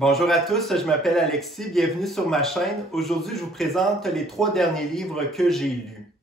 Bonjour à tous, je m'appelle Alexis, bienvenue sur ma chaîne. Aujourd'hui, je vous présente les trois derniers livres que j'ai lus.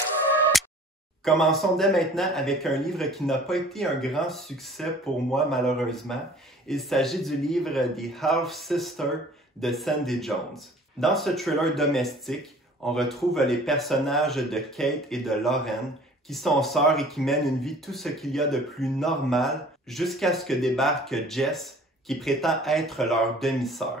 Commençons dès maintenant avec un livre qui n'a pas été un grand succès pour moi malheureusement. Il s'agit du livre The Half Sister de Sandy Jones. Dans ce thriller domestique, on retrouve les personnages de Kate et de Lauren qui sont sœurs et qui mènent une vie tout ce qu'il y a de plus normal jusqu'à ce que débarque Jess, qui prétend être leur demi-sœur.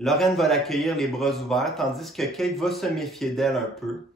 Lorraine va l'accueillir les bras ouverts, tandis que Kate va se méfier d'elle un peu.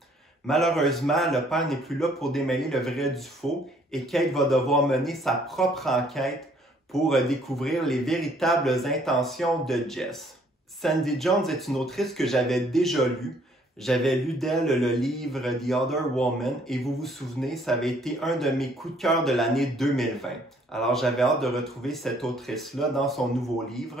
Malheureusement, le père n'est plus là pour démêler le vrai du faux et Kate va devoir mener sa propre enquête pour découvrir les véritables intentions de Jess. Sandy Jones est une autrice que j'avais déjà lue. J'avais lu d'elle le livre The Other Woman et vous vous souvenez, ça avait été un de mes coups de cœur de l'année 2020. Alors j'avais hâte de retrouver cette autrice-là dans son nouveau livre.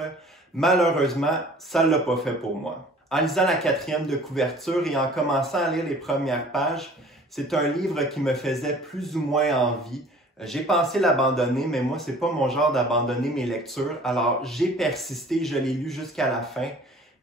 Malheureusement, ça ne l'a pas fait pour moi. En lisant la quatrième de couverture et en commençant à lire les premières pages, c'est un livre qui me faisait plus ou moins envie. J'ai pensé l'abandonner, mais moi, c'est pas mon genre d'abandonner mes lectures. Alors, j'ai persisté, je l'ai lu jusqu'à la fin.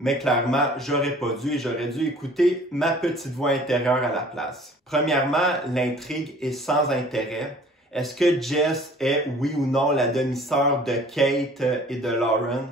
Mais clairement, j'aurais pas dû et j'aurais dû écouter ma petite voix intérieure à la place. Premièrement, l'intrigue est sans intérêt. Est-ce que Jess est, oui ou non, la demi-sœur de Kate et de Lauren?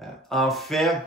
Euh, en fait,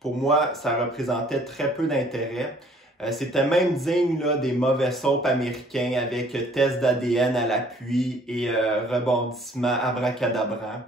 pour moi, ça représentait très peu d'intérêt. Euh, c'était même digne des mauvais soaps américains avec test d'ADN à l'appui et euh, rebondissement abracadabra.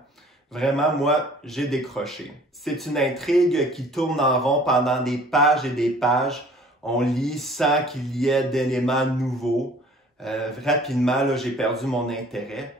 Vraiment, moi, j'ai décroché. C'est une intrigue qui tourne en rond pendant des pages et des pages. On lit sans qu'il y ait d'éléments nouveaux. Euh, rapidement, là, j'ai perdu mon intérêt.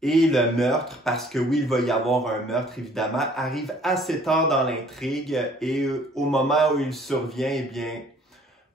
Et le meurtre, parce que oui, il va y avoir un meurtre, évidemment, arrive assez tard dans l'intrigue et euh, au moment où il survient, eh bien,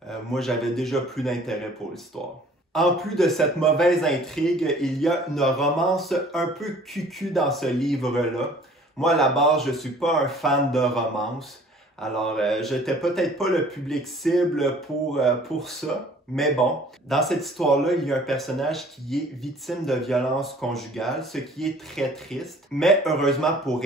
euh, moi, j'avais déjà plus d'intérêt pour l'histoire. En plus de cette mauvaise intrigue, il y a une romance un peu cucu dans ce livre-là. Moi, à la base, je suis pas un fan de romance. Alors, je n'étais peut-être pas le public cible pour, pour ça. Mais bon, dans cette histoire-là, il y a un personnage qui est victime de violence conjugale, ce qui est très triste. Mais heureusement pour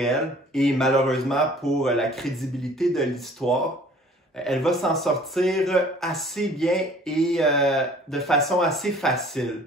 elle, et malheureusement pour la crédibilité de l'histoire, elle va s'en sortir assez bien et euh, de façon assez facile.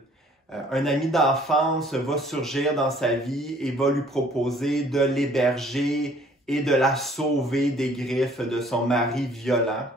Euh, un ami d'enfance va surgir dans sa vie et va lui proposer de l'héberger et de la sauver des griffes de son mari violent.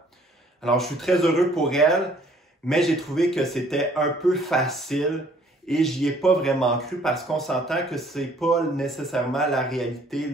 Alors je suis très heureux pour elle mais j'ai trouvé que c'était un peu facile et j'y ai pas vraiment cru parce qu'on s'entend que c'est pas nécessairement la réalité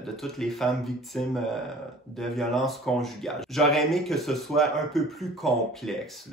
de toutes les femmes victimes euh, de violences conjugales. J'aurais aimé que ce soit un peu plus complexe.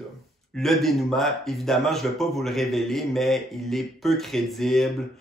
Le dénouement, évidemment, je ne vais pas vous le révéler, mais il est peu crédible,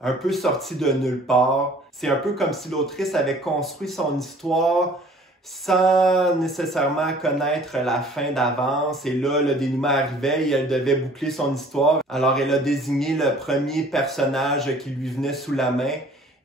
un peu sorti de nulle part. C'est un peu comme si l'autrice avait construit son histoire sans nécessairement connaître la fin d'avance. Et là, le dénouement arrivait et elle devait boucler son histoire. Alors, elle a désigné le premier personnage qui lui venait sous la main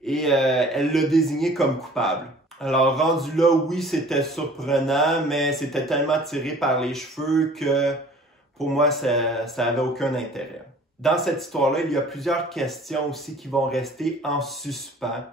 et euh, elle l'a désigné comme coupable. Alors, rendu là, oui, c'était surprenant, mais c'était tellement tiré par les cheveux que pour moi, ça, ça aucun intérêt. Dans cette histoire-là, il y a plusieurs questions aussi qui vont rester en suspens.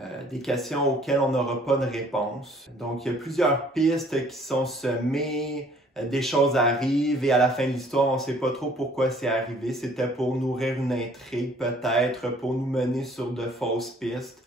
Euh, des questions auxquelles on n'aura pas de réponse. Donc, il y a plusieurs pistes qui sont semées, des choses arrivent et à la fin de l'histoire, on ne sait pas trop pourquoi c'est arrivé. C'était pour nourrir une intrigue, peut-être, pour nous mener sur de fausses pistes.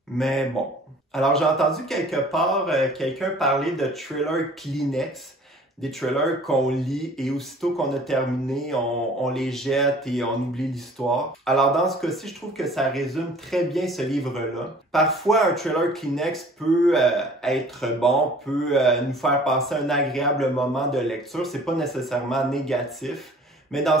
Mais bon. Alors, j'ai entendu quelque part euh, quelqu'un parler de thriller Kleenex des trailers qu'on lit et aussitôt qu'on a terminé, on, les jette et on oublie l'histoire. Alors dans ce cas-ci, je trouve que ça résume très bien ce livre-là. Parfois, un trailer Kleenex peut euh, être bon, peut euh, nous faire passer un agréable moment de lecture. C'est pas nécessairement négatif, mais dans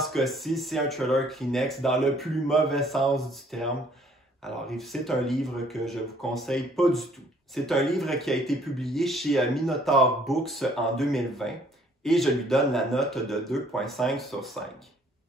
ce cas-ci, c'est un trailer Kleenex dans le plus mauvais sens du terme. Alors, c'est un livre que je vous conseille pas du tout. C'est un livre qui a été publié chez euh, Minotaur Books en 2020 et je lui donne la note de 2.5 sur 5.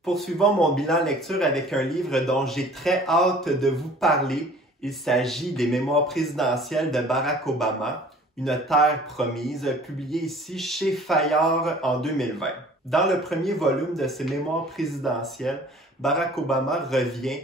Poursuivons mon bilan lecture avec un livre dont j'ai très hâte de vous parler. Il s'agit des Mémoires présidentielles de Barack Obama, Une terre promise, publié ici chez Fayard en 2020. Dans le premier volume de ces Mémoires présidentielles, Barack Obama revient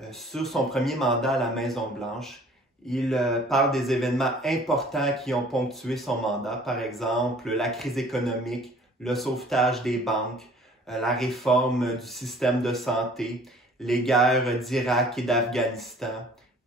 euh, sur son premier mandat à la Maison-Blanche. Il euh, parle des événements importants qui ont ponctué son mandat, par exemple la crise économique, le sauvetage des banques, euh, la réforme du système de santé, les guerres d'Irak et d'Afghanistan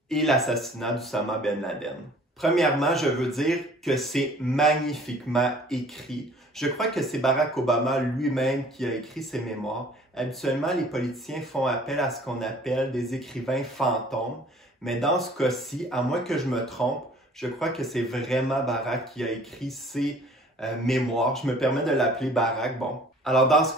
et l'assassinat d'Oussama Ben Laden. Premièrement, je veux dire que c'est magnifiquement écrit. Je crois que c'est Barack Obama lui-même qui a écrit ses mémoires. Habituellement, les politiciens font appel à ce qu'on appelle des écrivains fantômes, mais dans ce cas-ci, à moins que je me trompe, je crois que c'est vraiment Barack qui a écrit ses euh, mémoires. Je me permets de l'appeler Barack. Bon. Alors dans ce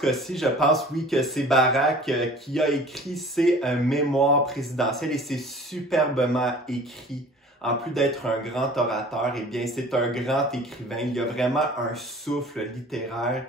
cas-ci, je pense oui que c'est Barack euh, qui a écrit ses euh, mémoires présidentielles et c'est superbement écrit en plus d'être un grand orateur, eh bien, c'est un grand écrivain. Il y a vraiment un souffle littéraire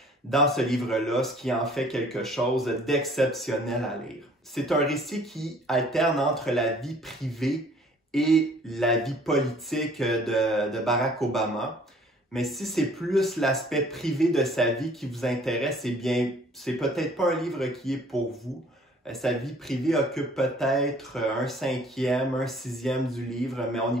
dans ce livre-là, ce qui en fait quelque chose d'exceptionnel à lire. C'est un récit qui alterne entre la vie privée et la vie politique de, de Barack Obama. Mais si c'est plus l'aspect privé de sa vie qui vous intéresse, eh bien, c'est peut-être pas un livre qui est pour vous. Euh, sa vie privée occupe peut-être un cinquième, un sixième du livre, mais on y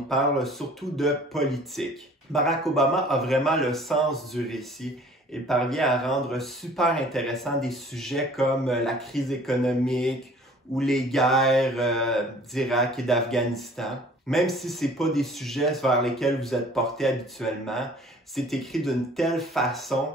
parle surtout de politique. Barack Obama a vraiment le sens du récit et parvient à rendre super intéressant des sujets comme la crise économique ou les guerres euh, d'Irak et d'Afghanistan. Même si ce pas des sujets vers lesquels vous êtes porté habituellement, c'est écrit d'une telle façon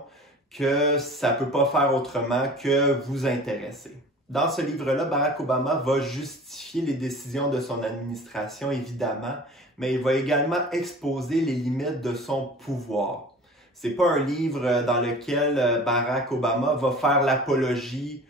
que ça ne peut pas faire autrement que vous intéresser. Dans ce livre-là, Barack Obama va justifier les décisions de son administration, évidemment, mais il va également exposer les limites de son pouvoir. C'est pas un livre dans lequel euh, Barack Obama va faire l'apologie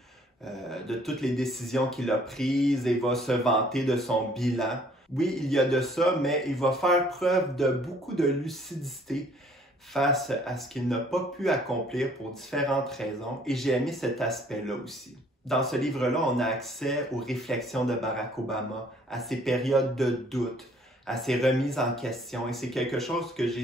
euh, de toutes les décisions qu'il a prises et va se vanter de son bilan. Oui, il y a de ça, mais il va faire preuve de beaucoup de lucidité face à ce qu'il n'a pas pu accomplir pour différentes raisons et j'ai aimé cet aspect-là aussi. Dans ce livre-là, on a accès aux réflexions de Barack Obama, à ses périodes de doute, à ses remises en question. Et c'est quelque chose que j'ai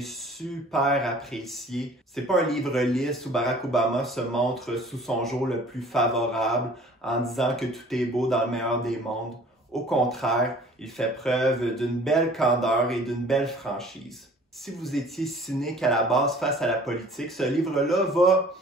super apprécié. C'est pas un livre lisse où Barack Obama se montre sous son jour le plus favorable en disant que tout est beau dans le meilleur des mondes. Au contraire, il fait preuve d'une belle candeur et d'une belle franchise. Si vous étiez cynique à la base face à la politique, ce livre-là va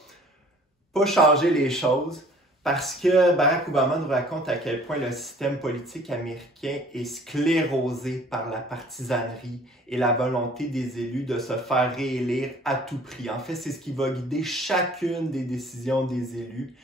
pas changer les choses, parce que Barack Obama nous raconte à quel point le système politique américain est sclérosé par la partisanerie et la volonté des élus de se faire réélire à tout prix. En fait, c'est ce qui va guider chacune des décisions des élus.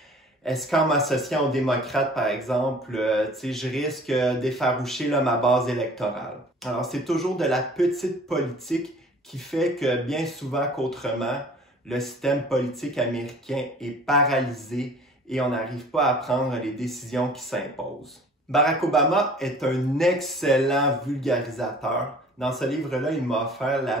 Est-ce qu'en m'associant aux démocrates, par exemple, euh, je risque d'effaroucher ma base électorale? Alors, c'est toujours de la petite politique qui fait que bien souvent qu'autrement, le système politique américain est paralysé et on n'arrive pas à prendre les décisions qui s'imposent. Barack Obama est un excellent vulgarisateur. Dans ce livre-là, il m'a offert la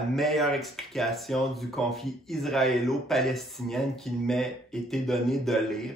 meilleure explication du conflit israélo-palestinien qu'il m'ait été donné de lire.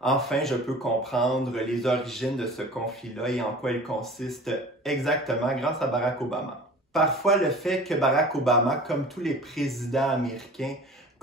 Enfin, je peux comprendre les origines de ce conflit-là et en quoi il consiste exactement grâce à Barack Obama. Parfois, le fait que Barack Obama, comme tous les présidents américains,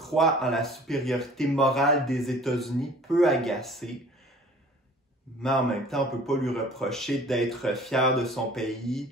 croit en la supériorité morale des États-Unis peut agacer, mais en même temps, on ne peut pas lui reprocher d'être fier de son pays,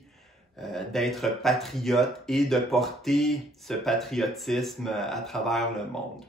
euh, d'être patriote et de porter ce patriotisme à travers le monde.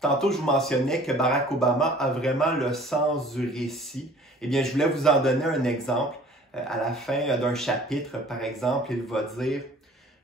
Tantôt, je vous mentionnais que Barack Obama a vraiment le sens du récit. Eh bien, je voulais vous en donner un exemple. Euh, à la fin d'un chapitre, par exemple, il va dire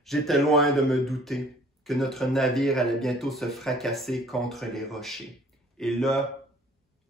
J'étais loin de me douter que notre navire allait bientôt se fracasser contre les rochers. Et là,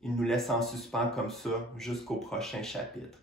il nous laisse en suspens comme ça jusqu'au prochain chapitre.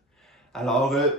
Alors, euh,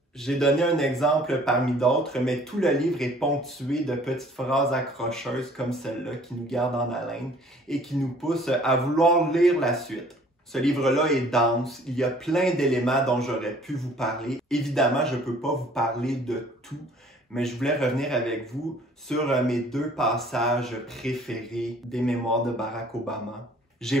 j'ai donné un exemple parmi d'autres, mais tout le livre est ponctué de petites phrases accrocheuses comme celle-là qui nous gardent en haleine et qui nous poussent à vouloir lire la suite. Ce livre-là est dense, il y a plein d'éléments dont j'aurais pu vous parler. Évidemment, je ne peux pas vous parler de tout, mais je voulais revenir avec vous sur euh, mes deux passages préférés des mémoires de Barack Obama. J'ai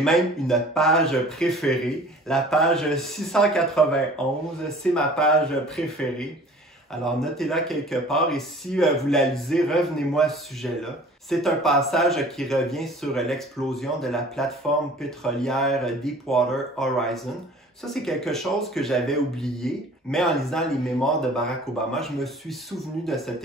même une page préférée, la page 691, c'est ma page préférée. Alors notez-la quelque part et si euh, vous la lisez, revenez-moi à ce sujet-là. C'est un passage qui revient sur l'explosion de la plateforme pétrolière Deepwater Horizon Ça, c'est quelque chose que j'avais oublié, mais en lisant les mémoires de Barack Obama, je me suis souvenu de cet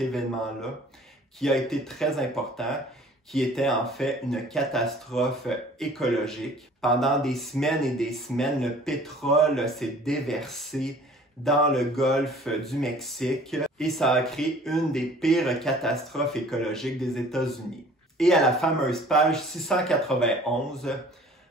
événement-là qui a été très important, qui était en fait une catastrophe écologique. Pendant des semaines et des semaines, le pétrole s'est déversé dans le golfe du Mexique et ça a créé une des pires catastrophes écologiques des États-Unis. Et à la fameuse page 691,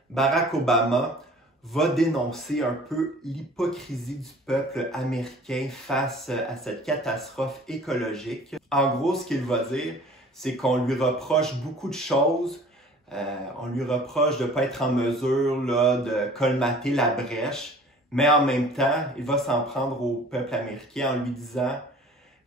Barack Obama va dénoncer un peu l'hypocrisie du peuple américain face à cette catastrophe écologique. En gros, ce qu'il va dire, c'est qu'on lui reproche beaucoup de choses. Euh, on lui reproche de ne pas être en mesure là, de colmater la brèche, mais en même temps, il va s'en prendre au peuple américain en lui disant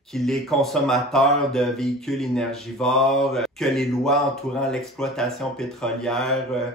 qu'il est consommateur de véhicules énergivores, que les lois entourant l'exploitation pétrolière euh,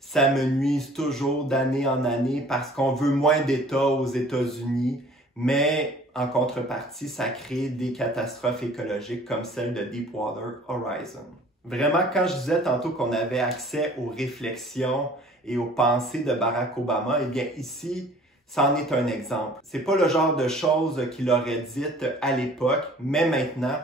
s'amenuisent toujours d'année en année parce qu'on veut moins d'États aux États-Unis, mais en contrepartie, ça crée des catastrophes écologiques comme celle de Deepwater Horizon. Vraiment, quand je disais tantôt qu'on avait accès aux réflexions et aux pensées de Barack Obama, eh bien ici, c'en est un exemple. C'est pas le genre de choses qu'il aurait dites à l'époque, mais maintenant,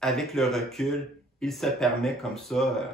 avec le recul, il se permet comme ça euh,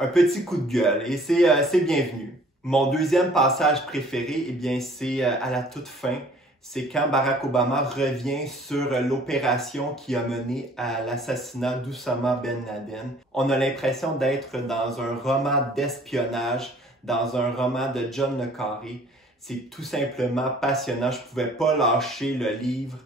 un petit coup de gueule et euh, c'est bienvenu. Mon deuxième passage préféré, eh bien, c'est euh, à la toute fin. C'est quand Barack Obama revient sur l'opération qui a mené à l'assassinat d'Oussama Ben Laden. On a l'impression d'être dans un roman d'espionnage, dans un roman de John le Carré. C'est tout simplement passionnant. Je pouvais pas lâcher le livre.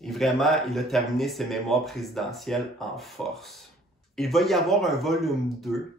Et vraiment, il a terminé ses mémoires présidentielles en force. Il va y avoir un volume 2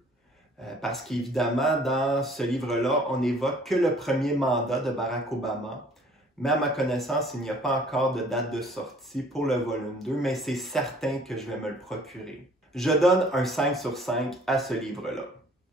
euh, parce qu'évidemment, dans ce livre-là, on n'évoque que le premier mandat de Barack Obama. Mais à ma connaissance, il n'y a pas encore de date de sortie pour le volume 2, mais c'est certain que je vais me le procurer. Je donne un 5 sur 5 à ce livre-là.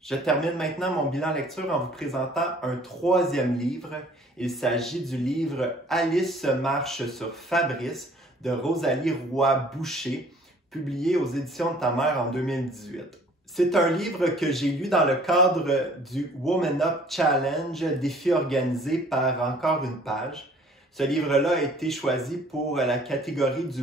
Je termine maintenant mon bilan lecture en vous présentant un troisième livre. Il s'agit du livre Alice marche sur Fabrice de Rosalie Roy-Boucher, publié aux éditions de ta mère en 2018. C'est un livre que j'ai lu dans le cadre du Woman Up Challenge, défi organisé par encore une page. Ce livre-là a été choisi pour la catégorie du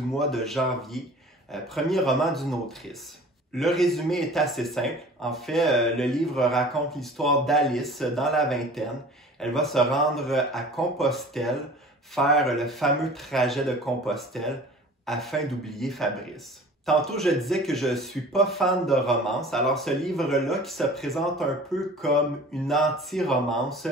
mois de janvier, euh, premier roman d'une autrice. Le résumé est assez simple. En fait, euh, le livre raconte l'histoire d'Alice dans la vingtaine. Elle va se rendre à Compostelle, faire le fameux trajet de Compostelle afin d'oublier Fabrice. Tantôt, je disais que je ne suis pas fan de romance, alors ce livre-là, qui se présente un peu comme une anti-romance,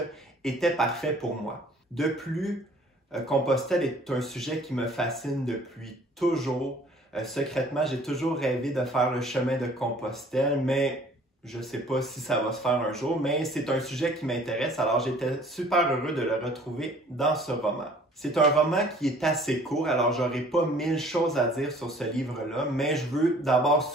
était parfait pour moi. De plus, euh, Compostelle est un sujet qui me fascine depuis toujours. Euh, secrètement, j'ai toujours rêvé de faire le chemin de Compostelle, mais je ne sais pas si ça va se faire un jour, mais c'est un sujet qui m'intéresse, alors j'étais super heureux de le retrouver dans ce roman. C'est un roman qui est assez court, alors j'aurai pas mille choses à dire sur ce livre-là, mais je veux d'abord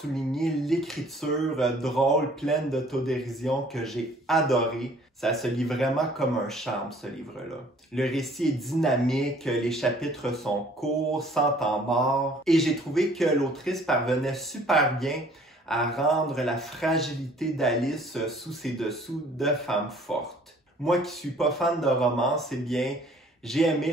souligner l'écriture euh, drôle, pleine d'autodérision que j'ai adoré. Ça se lit vraiment comme un charme, ce livre-là. Le récit est dynamique, les chapitres sont courts, sans temps et j'ai trouvé que l'autrice parvenait super bien à rendre la fragilité d'Alice sous ses dessous de femme forte. Moi qui suis pas fan de romance, eh bien, j'ai aimé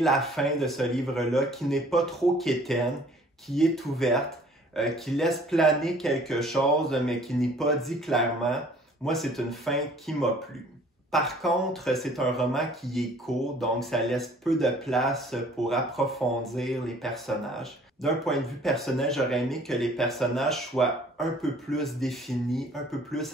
la fin de ce livre-là qui n'est pas trop quétaine, qui est ouverte, euh, qui laisse planer quelque chose, mais qui n'est pas dit clairement. Moi, c'est une fin qui m'a plu. Par contre, c'est un roman qui est court, donc ça laisse peu de place pour approfondir les personnages. D'un point de vue personnel, j'aurais aimé que les personnages soient un peu plus définis, un peu plus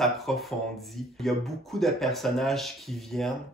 approfondis. Il y a beaucoup de personnages qui viennent,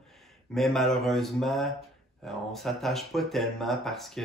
mais malheureusement, euh, on s'attache pas tellement parce que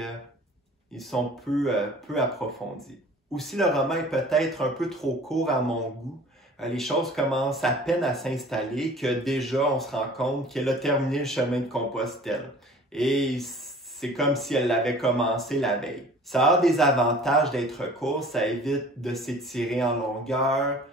ils sont peu, euh, peu approfondis. Aussi, le roman est peut-être un peu trop court à mon goût. Euh, les choses commencent à peine à s'installer que déjà on se rend compte qu'elle a terminé le chemin de Compostelle. Et c'est comme si elle l'avait commencé la veille. Ça a des avantages d'être court, ça évite de s'étirer en longueur,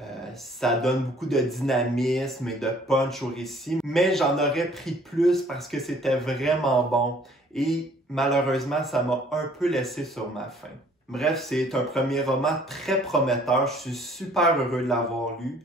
euh, ça donne beaucoup de dynamisme et de punch au récit, mais j'en aurais pris plus parce que c'était vraiment bon et malheureusement ça m'a un peu laissé sur ma faim. Bref, c'est un premier roman très prometteur. Je suis super heureux de l'avoir lu.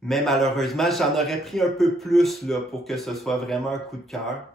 Mais malheureusement, j'en aurais pris un peu plus là, pour que ce soit vraiment un coup de cœur.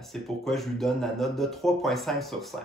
c'est pourquoi je lui donne la note de 3.5 sur 5.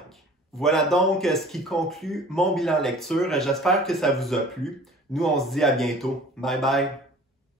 Voilà donc ce qui conclut mon bilan lecture. J'espère que ça vous a plu. Nous, on se dit à bientôt. Bye bye.